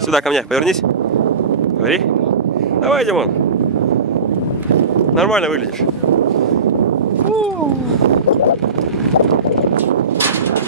Сюда ко мне, повернись. Говори. Давай, Димон. Нормально выглядишь.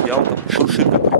Я вам там шуршит как